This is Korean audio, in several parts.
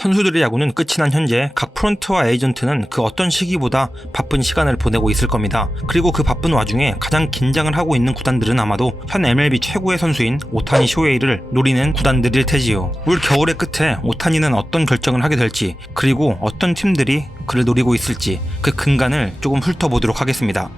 선수들의 야구는 끝이 난 현재 각 프론트와 에이전트는 그 어떤 시기보다 바쁜 시간을 보내고 있을 겁니다. 그리고 그 바쁜 와중에 가장 긴장을 하고 있는 구단들은 아마도 현 MLB 최고의 선수인 오타니 쇼헤이를 노리는 구단들일 테지요. 올 겨울의 끝에 오타니는 어떤 결정을 하게 될지 그리고 어떤 팀들이 그를 노리고 있을지 그 근간을 조금 훑어보도록 하겠습니다.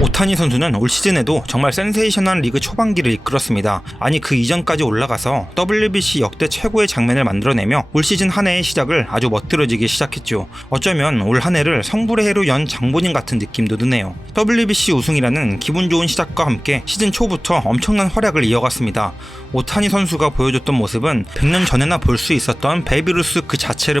오타니 선수는 올 시즌에도 정말 센세이션한 리그 초반기를 이끌었습니다. 아니 그 이전까지 올라가서 WBC 역대 최고의 장면을 만들어내며 올 시즌 한 해의 시작을 아주 멋들어지게 시작했죠. 어쩌면 올 한 해를 성불의 해로 연 장본인 같은 느낌도 드네요. WBC 우승이라는 기분 좋은 시작과 함께 시즌 초부터 엄청난 활약을 이어갔습니다. 오타니 선수가 보여줬던 모습은 100년 전에나 볼 수 있었던 베이비루스 그 자체를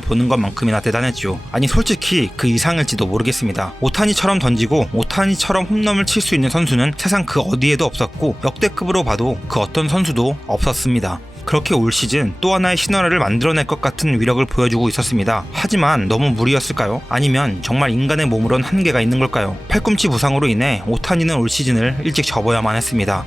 보는 것만큼이나 대단했죠. 아니 솔직히 그 이상일지도 모르겠습니다. 오타니처럼 던지고 오타니처럼 홈런을 칠 수 있는 선수는 세상 그 어디에도 없었고 역대급으로 봐도 그 어떤 선수도 없었습니다. 그렇게 올 시즌 또 하나의 신화를 만들어낼 것 같은 위력을 보여주고 있었습니다. 하지만 너무 무리였을까요? 아니면 정말 인간의 몸으론 한계가 있는 걸까요? 팔꿈치 부상으로 인해 오타니는 올 시즌을 일찍 접어야만 했습니다.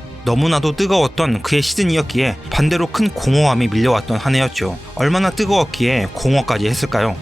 너무나도 뜨거웠던 그의 시즌이었기에 반대로 큰 공허함이 밀려왔던 한 해였죠. 얼마나 뜨거웠기에 공허까지 했을까요?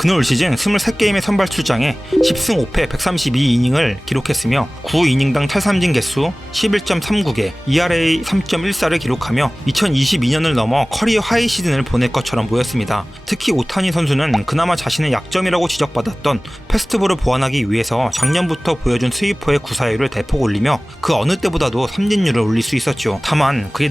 그는 올 시즌 23게임의 선발 출장에 10승 5패 132이닝을 기록했으며 9이닝당 탈삼진 개수 11.39개, ERA 3.14를 기록하며 2022년을 넘어 커리어 하이 시즌을 보낼 것처럼 보였습니다. 특히 오타니 선수는 그나마 자신의 약점이라고 지적받았던 패스트볼을 보완하기 위해서 작년부터 보여준 스위퍼의 구사율을 대폭 올리며 그 어느 때보다도 삼진율을 올릴 수 있었죠. 다만 그게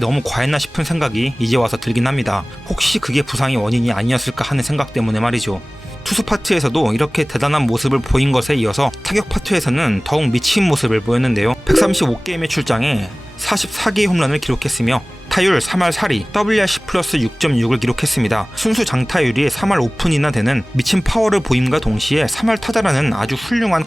너무 과했나 싶은 생각이 이제 와서 들긴 합니다. 혹시 그게 부상의 원인이 아니었을까 하는 생각 때문에 말이죠. 투수 파트에서도 이렇게 대단한 모습을 보인 것에 이어서 타격 파트에서는 더욱 미친 모습을 보였는데요. 135게임의 출장에 44개의 홈런을 기록했으며 타율 3할 4리, WRC 플러스 6.6을 기록했습니다. 순수 장타율이 3할 5푼이나 되는 미친 파워를 보임과 동시에 3할 타자라는 아주 훌륭한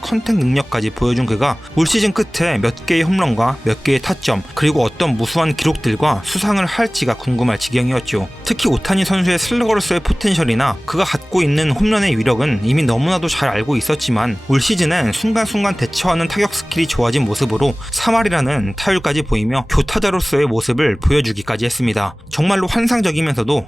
컨택 능력까지 보여준 그가 올 시즌 끝에 몇 개의 홈런과 몇 개의 타점, 그리고 어떤 무수한 기록들과 수상을 할지가 궁금할 지경이었죠. 특히 오타니 선수의 슬러거로서의 포텐셜이나 그가 갖고 있는 홈런의 위력은 이미 너무나도 잘 알고 있었지만 올 시즌엔 순간순간 대처하는 타격 스킬이 좋아진 모습으로 3할이라는 타율까지 보이며 교타자로서의 모습을 보여주기 까지 했습니다. 정말로 환상적이면서도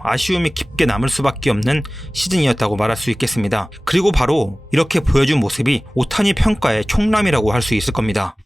아쉬움이 깊게 남을 수밖에 없는 시즌이었다고 말할 수 있겠습니다. 그리고 바로 이렇게 보여준 모습이 오타니 평가의 총람이라고 할 수 있을 겁니다.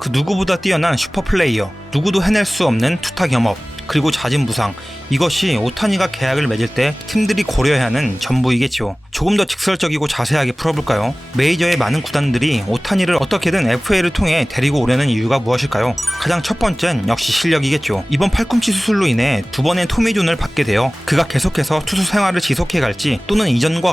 그 누구보다 뛰어난 슈퍼플레이어, 누구도 해낼 수 없는 투타 겸업, 그리고 잦은 부상 이것이 오타니가 계약을 맺을 때 팀들이 고려해야 하는 전부이겠죠. 조금 더 직설적이고 자세하게 풀어볼까요? 메이저의 많은 구단들이 오타니를 어떻게든 FA를 통해 데리고 오려는 이유가 무엇일까요? 가장 첫 번째는 역시 실력이겠죠. 이번 팔꿈치 수술로 인해 두 번의 토미존을 받게 되어 그가 계속해서 투수 생활을 지속해 갈지 또는 이전과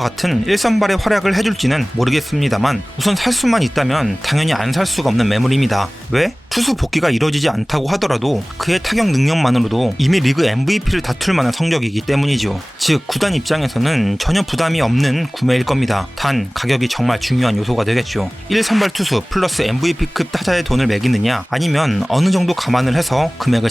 같은 일선발의 활약을 해줄지는 모르겠습니다만 우선 살 수만 있다면 당연히 안 살 수가 없는 매물입니다. 왜? 투수 복귀가 이루어지지 않다고 하더라도 그의 타격 능력만으로도 이미 리그 MVP를 다툴 만한 성적이기 때문이죠. 즉 구단 입장에서는 전혀 부담이 없는 구매일 겁니다. 단 가격이 정말 중요한 요소가 되겠죠. 1선발 투수 플러스 MVP급 타자의 돈을 매기느냐 아니면 어느 정도 감안을 해서 금액을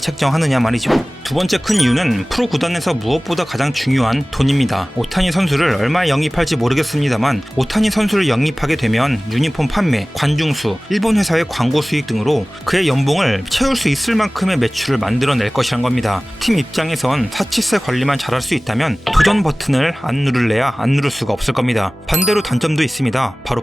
책정하느냐 말이죠. 두 번째 큰 이유는 프로 구단에서 무엇보다 가장 중요한 돈입니다. 오타니 선수를 얼마에 영입할지 모르겠습니다만 오타니 선수를 영입하게 되면 유니폼 판매, 관중수, 일본 회사의 광고 수익 등으로 그의 연봉을 채울 수 있을 만큼의 매출을 만들어낼 것이란 겁니다. 팀 입장에선 사치세 관리만 잘할 수 있다면 도전 버튼을 안 누를래야 안 누를 수가 없을 겁니다. 반대로 단점도 있습니다. 바로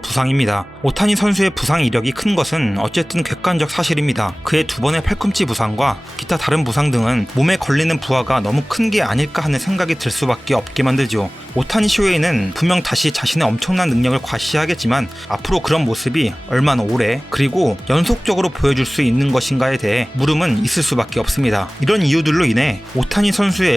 부상입니다. 오타니 선수의 부상 이력이 큰 것은 어쨌든 객관적 사실입니다. 그의 두 번의 팔꿈치 부상과 기타 다른 부상 등은 몸에 걸리는 부하가 너무 큰 게 아닐까 하는 생각이 들 수밖에 없게 만들죠. 오타니 쇼헤이는 분명 다시 자신의 엄청난 능력을 과시하겠지만 앞으로 그런 모습이 얼마나 오래 그리고 연속적으로 보여줄 수 있는 것인가에 대해 물음은 있을 수밖에 없습니다. 이런 이유들로 인해 오타니 선수의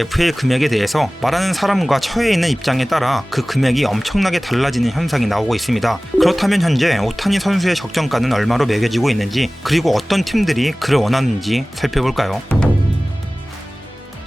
FA 금액에 대해서 말하는 사람과 처해 있는 입장에 따라 그 금액이 엄청나게 달라지는 현상이 나오고 있습니다. 그렇다면 현재 오타니 선수의 적정가는 얼마로 매겨지고 있는지 그리고 어떤 팀들이 그를 원하는지 살펴볼까요?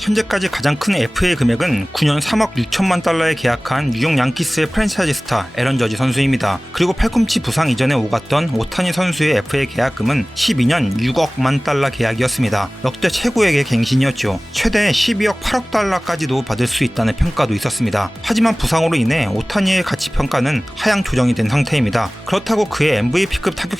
현재까지 가장 큰 FA 금액은 9년 3억 6천만 달러에 계약한 뉴욕 양키스의 프랜차이즈 스타 에런 저지 선수입니다. 그리고 팔꿈치 부상 이전에 오갔던 오타니 선수의 FA 계약금은 12년 6억만 달러 계약이었습니다. 역대 최고액의 갱신이었죠. 최대 12억 8억 달러까지도 받을 수 있다는 평가도 있었습니다. 하지만 부상으로 인해 오타니의 가치 평가는 하향 조정이 된 상태입니다. 그렇다고 그의 MVP급 타격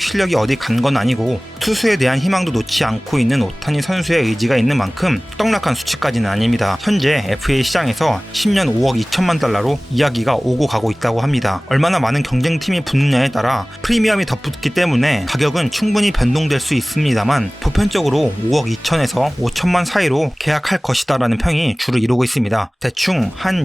실력이 어디 간 건 아니고 투수에 대한 희망도 놓지 않고 있는 오타니 선수의 의지가 있는 만큼 떡락한 수치까지 정도까지는 아닙니다. 현재 FA 시장에서 10년 5억 2천만 달러로 이야기가 오고 가고 있다고 합니다. 얼마나 많은 경쟁팀이 붙느냐에 따라 프리미엄이 덧붙기 때문에 가격은 충분히 변동될 수 있습니다만 보편적으로 5억 2천에서 5천만 사이로 계약할 것이다라는 평이 주를 이루고 있습니다. 대충 한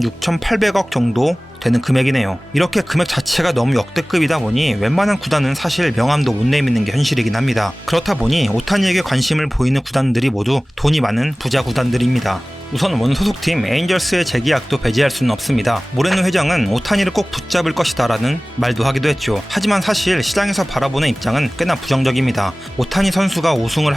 6,800억 정도 되는 금액이네요. 이렇게 금액 자체가 너무 역대급이다 보니 웬만한 구단은 사실 명함도 못 내미는 게 현실이긴 합니다. 그렇다 보니 오타니에게 관심을 보이는 구단들이 모두 돈이 많은 부자 구단들입니다. 우선 원 소속팀 에인절스의 재계약도 배제할 수는 없습니다. 모레노 회장은 오타니를 꼭 붙잡을 것이다 라는 말도 하기도 했죠. 하지만 사실 시장에서 바라보는 입장은 꽤나 부정적입니다. 오타니 선수가 우승을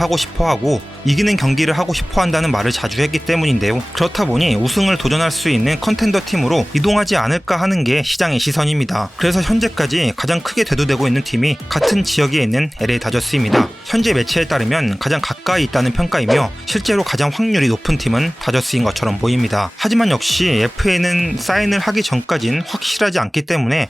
하고 싶어 하고 이기는 경기를 하고 싶어 한다는 말을 자주 했기 때문인데요. 그렇다 보니 우승을 도전할 수 있는 컨텐더 팀으로 이동하지 않을까 하는 게 시장의 시선입니다. 그래서 현재까지 가장 크게 대두되고 있는 팀이 같은 지역에 있는 LA 다저스입니다. 현재 매체에 따르면 가장 가까이 있다는 평가이며 실제로 가장 확률이 높은 팀은 다저스인 것처럼 보입니다. 하지만 역시 FA는 사인을 하기 전까진 확실하지 않기 때문에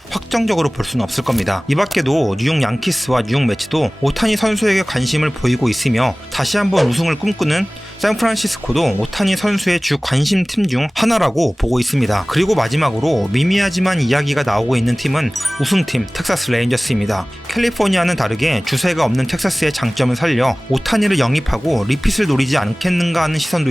확정적으로 볼 수는 없을 겁니다. 이 밖에도 뉴욕 양키스와 뉴욕 매치도 오타니 선수에게 관심을 보이고 있으며 다시 한번 우승을 꿈꾸는 샌프란시스코도 오타니 선수의 주 관심 팀 중 하나라고 보고 있습니다. 그리고 마지막으로 미미하지만 이야기가 나오고 있는 팀은 우승팀 텍사스 레인저스입니다. 캘리포니아는 다르게 주세가 없는 텍사스의 장점을 살려 오타니를 영입하고 리핏을 노리지 않겠는가 하는 시선도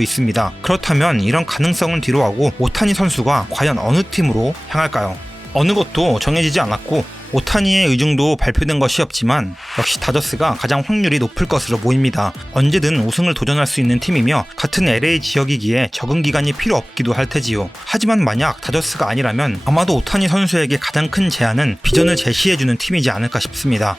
있습니다. 그렇다면 이런 가능성을 뒤로하고 오타니 선수가 과연 어느 팀으로 향할까요? 어느 것도 정해지지 않았고 오타니의 의중도 발표된 것이 없지만 역시 다저스가 가장 확률이 높을 것으로 보입니다. 언제든 우승을 도전할 수 있는 팀이며 같은 LA 지역이기에 적응 기간이 필요 없기도 할 테지요. 하지만 만약 다저스가 아니라면 아마도 오타니 선수에게 가장 큰 제안은 비전을 제시해주는 팀이지 않을까 싶습니다.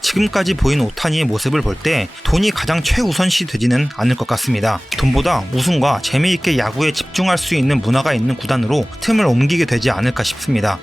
지금까지 보인 오타니의 모습을 볼 때 돈이 가장 최우선시 되지는 않을 것 같습니다. 돈보다 우승과 재미있게 야구에 집중할 수 있는 문화가 있는 구단으로 틈을 옮기게 되지 않을까 싶습니다.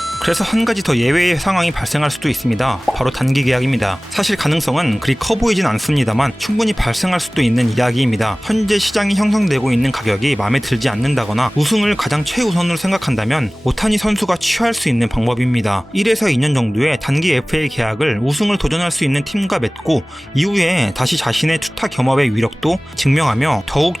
그래서 한 가지 더 예외의 상황이 발생할 수도 있습니다. 바로 단기 계약입니다. 사실 가능성은 그리 커 보이진 않습니다만 충분히 발생할 수도 있는 이야기입니다. 현재 시장이 형성되고 있는 가격이 마음에 들지 않는다거나 우승을 가장 최우선으로 생각한다면 오타니 선수가 취할 수 있는 방법입니다. 1에서 2년 정도의 단기 FA 계약을 우승을 도전할 수 있는 팀과 맺고 이후에 다시 자신의 투타 겸업의 위력도 증명하며 더욱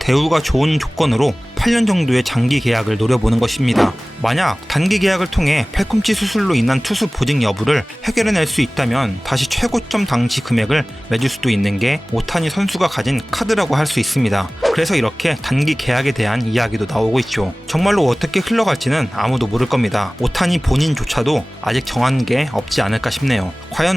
대우가 좋은 조건으로 8년 정도의 장기 계약을 노려보는 것입니다. 만약 단기 계약을 통해 팔꿈치 수술로 인한 투수 보직 여부를 해결해낼 수 있다면 다시 최고점 당시 금액을 맺을 수도 있는 게 오타니 선수가 가진 카드라고 할 수 있습니다. 그래서 이렇게 단기 계약에 대한 이야기도 나오고 있죠. 정말로 어떻게 흘러갈지는 아무도 모를 겁니다. 오타니 본인조차도 아직 정한 게 없지 않을까 싶네요. 과연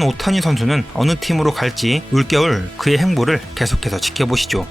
오타니 선수는 어느 팀으로 갈지 올겨울 그의 행보를 계속해서 지켜보시죠.